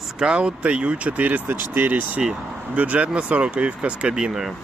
Scout TU404C. Бюджетна 40 з кабіною.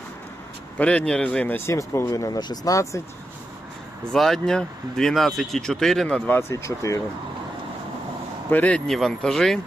Передня резина 7,5 на 16. Задня 12,4 на 24. Передні вантажі.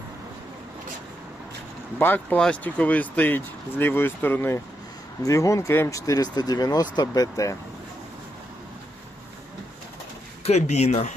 Бак пластиковий стоїть з лівої сторони. Двигун КМ490 БТ. Кабіна.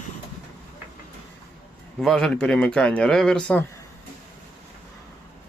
Важель перемикання реверса.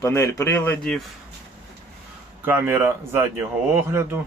Панель приладів. Камера заднього огляду.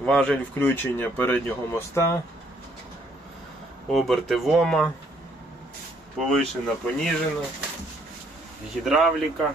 Важель включення переднього моста. Оберти ВОМа. Повишена, поніжена. Гідравліка.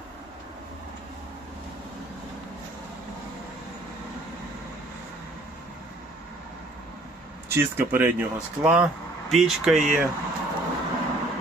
Чистка переднього скла, пічка є.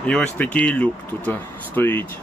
І ось такий люк тут стоїть.